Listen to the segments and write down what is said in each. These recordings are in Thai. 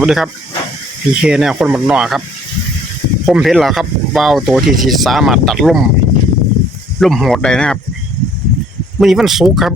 วัสดีครับพีเคแนวคนบันนอกครับ ผมเห็นแล้วครับว่าวตัวที่สิสามารถตัดล่มล่มโหดได้นะครับมื่อนี้วันศุกร์ครับ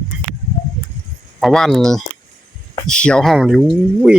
มาว่านนี่เขียวห้องนี่อุ้ย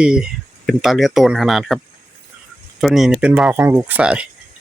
เป็นตาเลือโตนขนาดครับ ตัวนี้นี่เป็นวาวของลูกใส่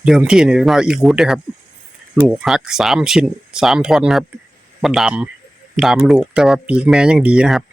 เดิมที่นี่น้อยอีกูดด้วยครับ ลูกหักสามชิ้นสามทอนครับมันดำดำลูกแต่ว่าปีกแม่ยังดีนะครับ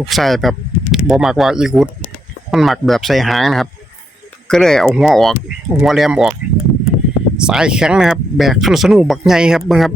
ลูกใส่แบบบ่มักว่าอีกุดมันหมักแบบใส่หางนะครับ ก็เลยเอาหัวออกหัวแหลมออก สายแข็งนะครับ แบกขั้นสนูบักใหญ่ครับเบิ่งครับ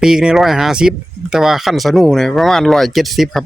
ปีกนี่ร้อยห้าสิบแต่ว่าขั้นสนูเนี่ยประมาณร้อยเจ็ดสิบครับ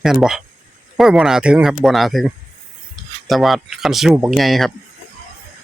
แม่นบ่โอ้ยบ่น่าถึงครับบ่น่าถึง แต่ว่าขั้นสนูบักใหญ่ครับ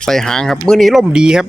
ใส่หางครับมื้อนี้ลมดีครับ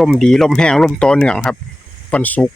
ลมดีลมแห้งลมต่อเนื่องครับวันศุก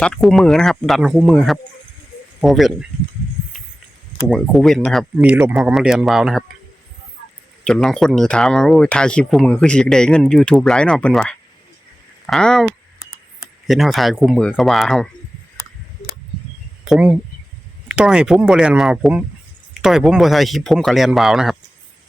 ตัดคู่มือนะครับ ดันคู่มือครับ โปรเวนคู่มือคู่เวนนะครับ มีลมเขาก็มาเรียนวาวนะครับ จนบางคนนี่ถามว่าโอ้ยถ่ายคลิปคู่มือคือสิได้เงิน YouTube หลายเนาะเพิ่นว่าอ้าวเห็นเฮาถ่ายคู่มือก็ว่าเฮาผมต้อยผมบ่เรียนวาวผมต้อยผมบ่ถ่ายคลิปผมก็เรียนวาวนะครับ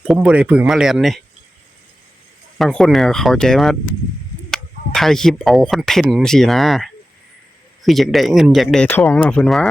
ผมบ่ได้พึ่งมาเรียนนี่บางคนเนี่ยเข้าใจว่าถ่ายคลิปเอาคอนเทนต์สินะ คืออยากได้เงินอยากได้ทองเนาะเพิ่อนว่า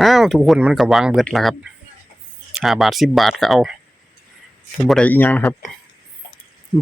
อ้าวทุกคนมันก็วางเบิดละครับห้าบาทสิบบาทก็เอาผมบ่ได้อีหยังนะครับ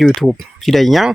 YouTube สิได้ยัง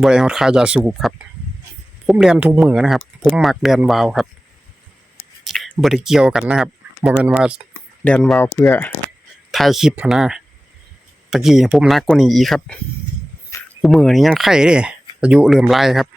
บ่ได้ฮอดค่ายาสูบครับ ผมเรียนทุกมือนะครับ ผมมักเรียนวาวครับบ่ได้เกี่ยวกันนะครับบ่แม่นว่าเรียนวาวเพื่อถ่ายคลิปหั้นะตะกี้ผมนักกว่านี้อีกครับกูมือนี่ยังไข้เด้อายุเริ่มไล่ครับ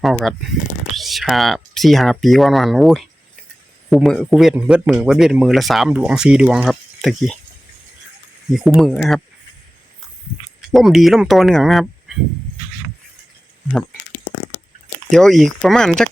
เอากัดชาสี่หาปีวันวันโอ้ยคูมือคูเวทเบิดมือเบิดเวทมือละสามดวงสี่ดวงครับตะกี้มีคู่มือนะครับล่มดีล่มตัวเนื่องนะครับครับ เดี๋ยวอีกประมาณจัก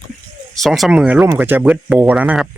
สองสามมือล่มก็จะเบิดโปแล้วนะครับ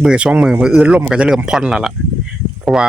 เบื่อสองมือมืออื่นล่มก็จะเริ่มพ่อนละล่ะเพราะว่า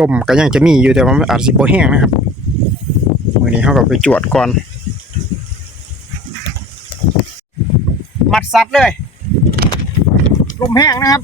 ล่มก็ยังจะมีอยู่แต่ว่าอาจสิบ่แห้งนะครับมือนี้เขาก็ไปจวดก่อน หมัดซัดเลย ลมแห้งนะครับ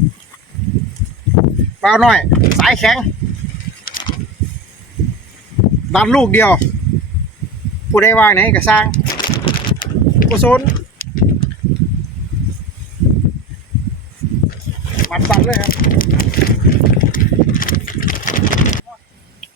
เบาหน่อย สายแข็ง ดันลูกเดียว ผู้ใดวางไหนก็สร้างกุศลมัดซัดเลยครับ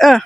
เออ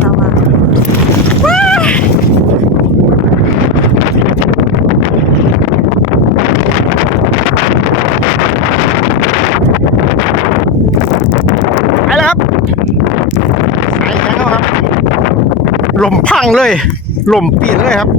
เราอะไปแล้วครับสายแข็งแล้วครับ ลมพังเลย ล่มปีนเลยครับ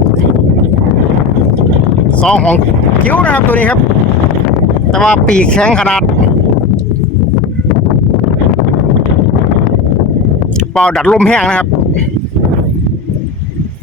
สองของคิ้วนะครับตัวนี้ครับ แต่ว่าปีกแข็งขนาดเปล่าดัดลมแห้งนะครับ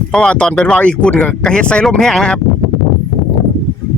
เพราะว่าตอนเป็นวาวอีกุนก็กระเฮ็ดใส่ลมแห้งนะครับ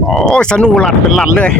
โอ้สนูหลัดเป็นหลัดเลย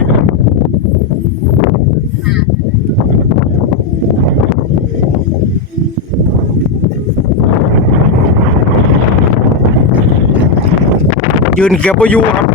ยืนเกือบบ่อยู่ครับ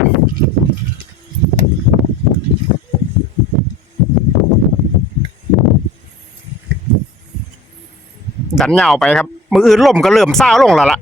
ดันยาวไปครับ มืออื่นล่มก็เริ่มซ่าลงแล้วล่ะ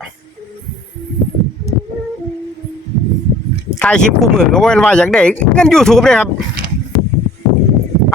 ถ่ายคลิปคู่มือก็ว่าเป็นว่าอย่ากได้เงินยูทูบเลยครับ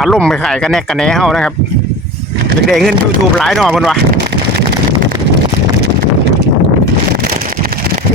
อารมณ์ไม่ขายกันแนกกันแน่เฮานะครับอยากได้เงินยูทูบหลายหน่อเพิ่นว่า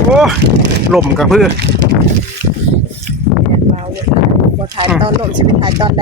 อ้ล่มกระพือเราเลยบ่ถ่ายตอนลมสิไปถ่ายตอนใด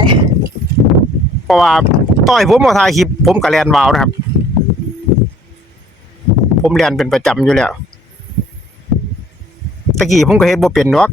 เพราะว่าต่อยผมมาถ่ายคลิปผมกับแลนวาวนะครับ ผมเรียนเป็นประจำอยู่แล้วตะกี้ผมก็เฮ็ดบ่เป็นหรอก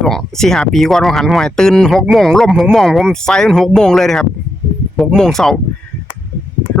ช่วงสี่ห้าปีก่อนผมหันหวยตื่นหกโมงล่มหกโมงผมใส่เป็นหกโมงเลยนะครับหกโมงเสาร์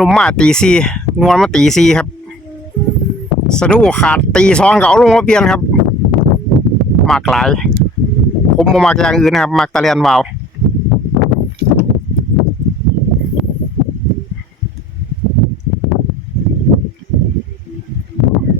ลมมาตีสี่นวลมาตีสี่ครับ สนุกขาดตีสองเก็เอาลงมาเปลี่ยนครับ มากหลาย ผมบ่มักอย่างอื่นนะครับมักตะเลียนวาว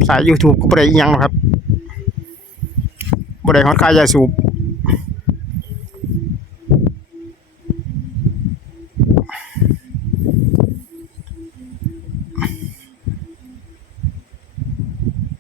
สาย YouTube ก็บ่ได้อิยังครับบ่ได้ฮอดค่ายาสูบ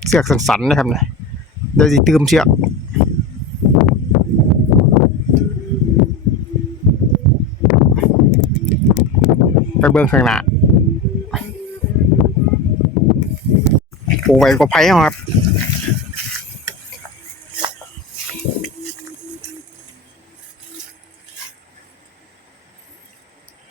เสือกสันๆนะครับเนี่ยเดี๋ยวสิตืมเชือกไปเบื้องข้างหน้าโอ้ไวกว่าไผ่ครับ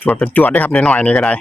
จวดเป็นจวดได้ครับในหน่อยๆนี่ก็ได้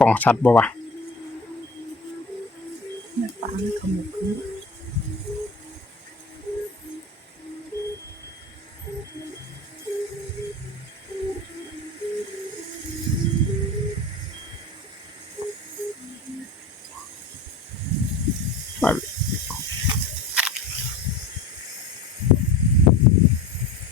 กล่องชัดบ่วะ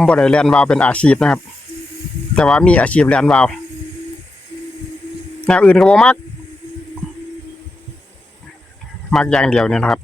ผมบ่ได้เรียนวาวเป็นอาชีพนะครับ แต่ว่ามีอาชีพเรียนวาวแนวอื่นก็บ่มัก มักอย่างเดียวเนี่ยนะครับ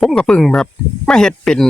ผมก็เพิ่งแบบมาเฮ็ดเป็น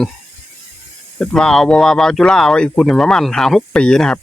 วาวบว่าวาวจุฬาวาอีกคุณเนี่ยประมาณหาหกปีนะครับ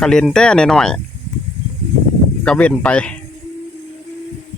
ก็เรียนแต่น้อยๆก็เว้นไป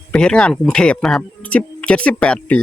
ไปเฮ็ดงานกรุงเทพนะครับสิบเจ็ดสิบแปดปี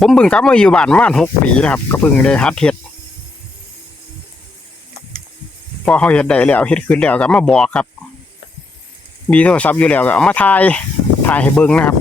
ผมเพิ่งกลับมาอยู่บ้านประมาณหกปีนะครับ ก็เพิ่งได้หัดเฮ็ดพอเขาเฮ็ดได้แล้วเฮ็ดขึ้นแล้วก็มาบอกครับ มีโทรศัพท์อยู่แล้วก็เอามาถ่ายถ่ายให้เบิ่งนะครับ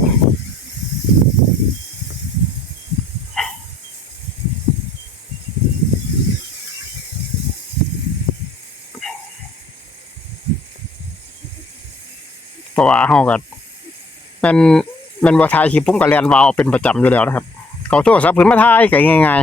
เพราะว่าเฮาก็แมันแมันบ่ถ่ายคลิปผมก็เรียนวาวเป็นประจำอยู่แล้วนะครับ เขาโทรศัพท์ขึ้นมาถ่ายก็ง่าย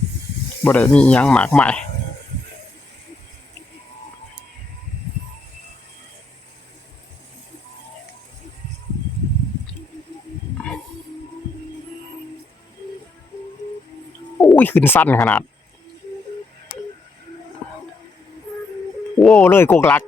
ๆบ่ได้มีหยังมากมายโอ้ยขึ้นสั้นขนาด โว้เลยกกลัก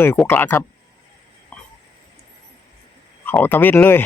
เลยกกลักครับ เขาตะเวนเลย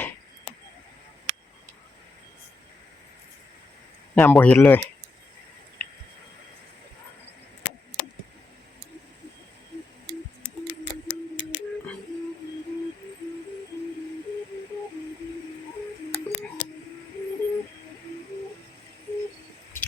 ยังบ่เห็นเลย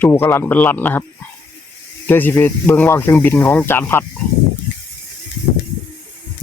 ดูกระลันเป็นลันนะครับเดี๋ยวสิไปเบิ่งว่าเครื่องบินของจานพัด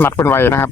นัดเป็นไวนะครับ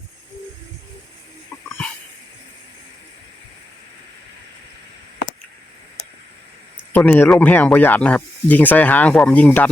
ตัวนี้ลมแห้งประหยัดนะครับ ยิงใส่หางพร้อมยิงดัน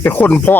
ไปคนพ่อ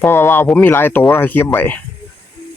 พราะว่าผมมีหลายตัวให้เก็บไว้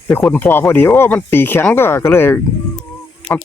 ไปคนพ่อพอดี โอ้ มันปีแข็งก็ก็เลยเอา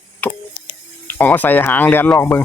เอามาใส่หางเลียนลองเบิง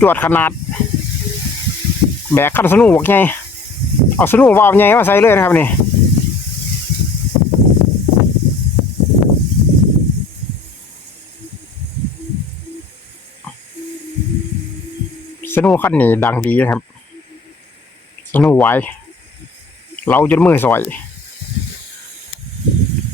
จวดขนาด แบกคันสนุกไงเอาสนุกวาวไงมาใส่เลยนะครับนี่สนุกคันนี้ดังดีนะครับ สนุกไวเราจนมือซอย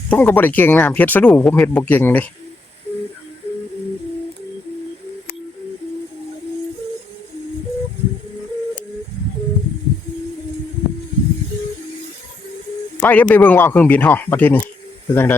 ผมก็บ่ได้เก่งนะครับเฮ็ดสนุกผมเฮ็ดบ่เก่งเลย ไปเดี๋ยวไปเบิ่งว่าเครื่องบินเฮาประเทศนี้เป็นจังได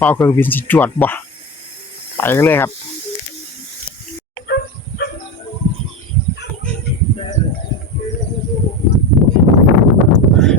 ว่าเครื่องบินสิจวดบ่ไปกันเลยครับ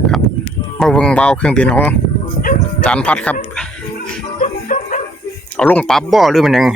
ครับมาเบิ่งวาเครื่องบินของจานพัดครับ เอาลงปั๊บบ่หรือมันยังไง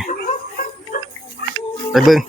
ไปเบิ่ง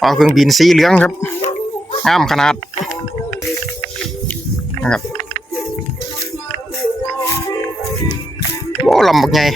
เอาเครื่องบินสีเหลืองครับงามขนาดนะครับ ลำบักใหญ่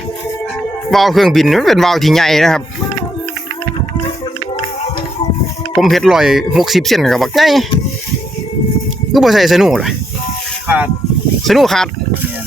วาล์วเครื่องบินมันเป็นวาล์วที่ใหญ่นะครับ ผมเฮ็ดลอยหกสิบเซนกับบักใหญ่ก็บ่ใส่สนุล่ะขาดสนุขาดเนี่ย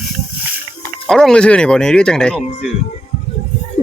เอาลงซื่อๆนี่บ่นี่หรือจังได๋ลงสื่อ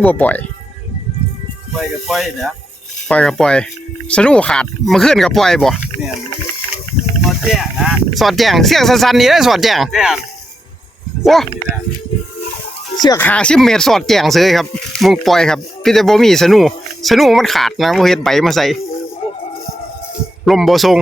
บ่ปล่อยปล่อยก็ปล่อยนะปล่อยก็ปล่อยสนุขาดเมื่อคืนก็ปล่อยบ่เนี่ยพอแจ้งนะสอดแจ้งเสียงสั้นๆนี่ได้สอดแจ้งแจ้ งโอ้นี่แหละเสียง50เมตรสอดแจ้งเสยครับมึงปล่อยครับพี่แต่บ่มีสนุสนุมันขาดนะบ่เฮ็ดใบมาใส่ลมบ่ทรง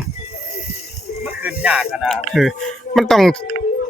มันขึ้นยากขนาดเออมันต้อง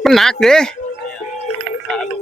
มันหนักเด้ขาลง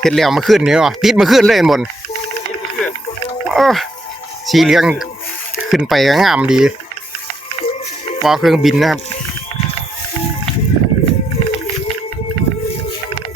เฮ็ดแล้วมาขึ้นนี่เนาะติดมาขึ้นเลยอันบนนี่มันขึ้นเออสีเหลืองขึ้นไปก็งามดีว่าเครื่องบินนะครับ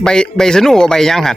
ใบใบสนุใบยังหัน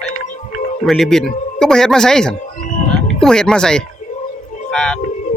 ไอ้นี่ใบริบบิน ก็บ่เฮ็ดมาใส่สันนะก็บ่เฮ็ดมาใส่ขาด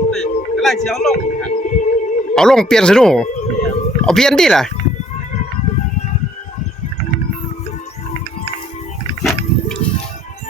เฮ้ยกำลังเชียวลงครับเอาลงเปลี่ยนสนุเอาเปลี่ยนดิล่ะ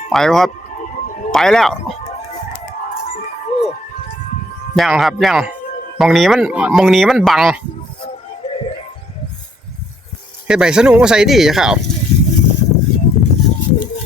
ไปครับ ไปแล้วยังครับยังมองนี้มันมองนี้มันบัง เฮ็ดใบสนุมาใส่ดิจะข่าว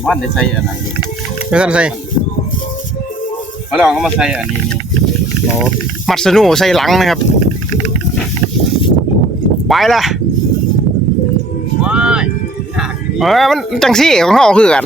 วันได้ใส่อันไหนไม่ทันใส่มาลองก็มาใส่อันนี้นี่โอ้มัดสนุใส่หลังนะครับ ไปละว้ายยากดีเออมันจังซี่ของเฮาคือกัน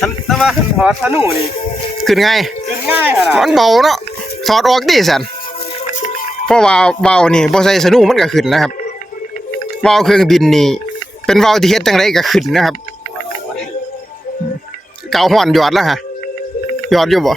ฉันแต่ว่าฉันถอดธนูนี่ขึ้นไงขึ้นง่ายขนาดมันเบาเนาะถอดออกดิสันเพราะว่าเบานี่บ่ใส่สนุมันก็ขึ้นนะครับ วาล์วเครื่องบินนี่เป็นวาล์วที่เฮ็ดจังไดก็ขึ้นนะครับ เกาห่อนหยอดแล้วฮะหยอดอยู่บ่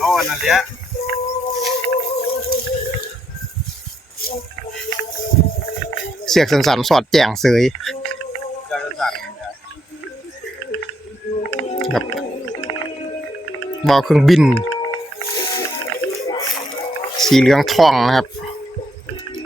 เอาอันนั้นเนี้ยเสียกสันๆสอดแจ้งเสยจะสั่งเนี่ยครับวาล์วเครื่องบิน สีเหลืองทองนะครับ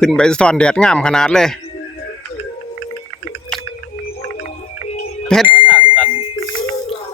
ขึ้นไปซ่อนแดดงามขนาดเลยเพชรห่างสัน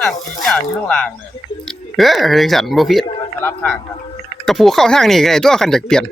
ห่างสีอย่างอยู่ข้างล่างเนี่ยเอ้ยเรื่องสันบ่ผิดมันสลับทางกันกระผูเข้าทางนี้ก็ได้ตัวคันจากเปลี่ยน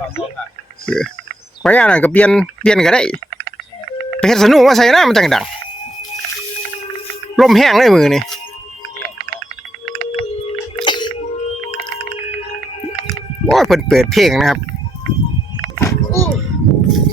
สองตัวกันขออนุญาตนั่นก็เปลี่ยนเปลี่ยนก็ได้ไปเฮ็ดสนุกว่าใส่หน้ามันจังดังลมแห้งเลยมือนี่โอ้ยเพิ่นเปิดเพลงนะครับ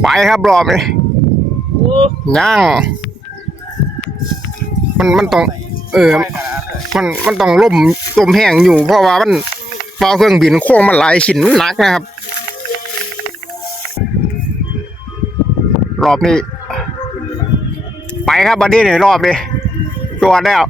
ไปครับรอบนี้ย่างมันมันต้อง เออ มันมันต้องล่มลมแห้งอยู่ เพราะว่ามันเปล่าเครื่องบินโค้งมันหลายชิ้นหนักนะครับ รอบนี้ ไปครับบัดนี้นี่งรอบนี้จวดแล้ว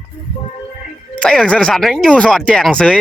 ไต่เอิงสันสันอยู่สอดแจ้งเสย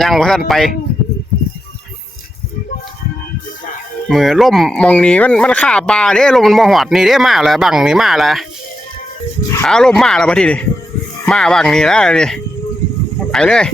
ยังว่าท่านไป มือล่มมองนี้มันมันข่าปลาเด้ลมมันมาหอดนี่เด้มาแล้วบังนี่มาแล้วอาลมมาแล้วบัดนี้นี่มาบังนี่แล้วนี่ไปเลย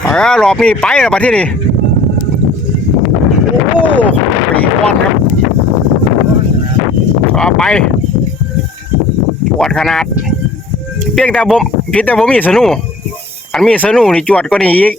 เอารอบนี้ไปแล้วบัดนี้นี่โอ้โหปีกอนครับต่อไปจวดขนาดเพียงแต่ผมพิแต่ผมมีสนูอันมีสนูนี่จวดก็นี่อีก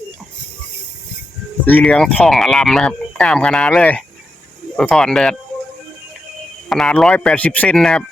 สีเหลืองทองอลำนะครับงามขนาดเลย สะท้อนแดด ขนาดร้อยแปดสิบเซนนะครับ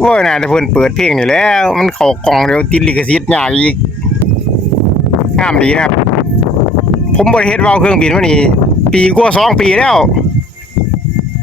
โว้ยน่าจะเพิ่นเปิดเพลงนี่แล้ว มันเข้ากล่องเดี๋ยวติดลิขสิทธิ์ยากอีกงามดีนะครับ ผมบริเฮ็ดวาวเครื่องบินมานี่ปีกว่าสองปีแล้ว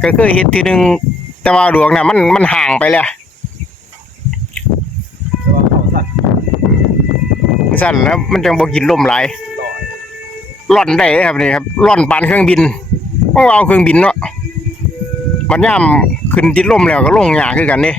ก็เคยเฮ็ดทีหนึ่งแต่ว่าดวงน่ะมันมันห่างไปแล้วสั่นแล้วมันจังบ่กินลมหลายร่อนได้ครับนี่ครับร่อนปานเครื่องบิน ต้องเอาเครื่องบินเนาะมันย่ามขึ้นติดลมแล้วก็ลงยากคือกันเด้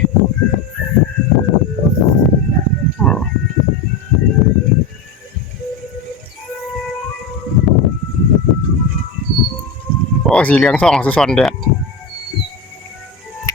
โอ้อ้สีเหลืองส่องสะสอนแดด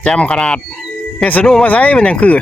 แจ่มขนาดเฮ็ดสนุกมาใส่มันยังคือ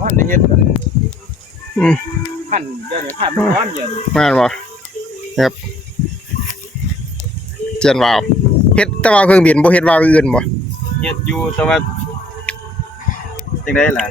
พันได้เฮ็ดมันอืมพันเดี๋ยวนี้พันมันร้อนเย็นแม่นบ่ครับ เจียนวาวเฮ็ดแต่ว่าเครื่องบินบ่เฮ็ดวาวอื่นบ่เฮ็ดอยู่แต่ว่าจังได๋ล่ะ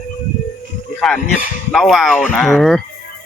มีขานเฮ็ดเล้าวาวนะเออ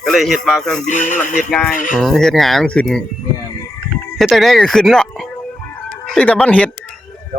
ก็เลยเฮ็ดวาวเครื่องบินมันเฮ็ดง่ายเออเฮ็ดง่ายมันขึ้นแม่นเฮ็ดจังได๋ก็ขึ้นเนาะที่แต่มันเฮ็ด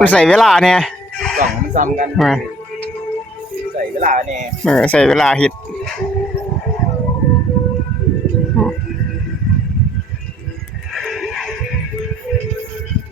มันใส่เวลาแน่กล่องมันซ้ำกันอ่าใส่เวลาแน่เออใส่เวลาเฮ็ด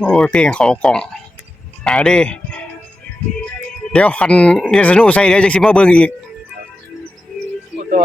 โอ้ยเพลงเขากล่องตายเดิเดี๋ยวคันเดี๋ยวสนุกใส่เดี๋ยวจะสิมาเบิ่งอีกตัว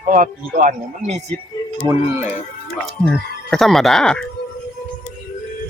เพราะว่าปีก่อนเนี่ยมันมีสิทธิ์หมุนเลยว่าก็ธรรมดา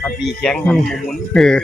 ถ้าปีแข็งมันบ่หมุนเออ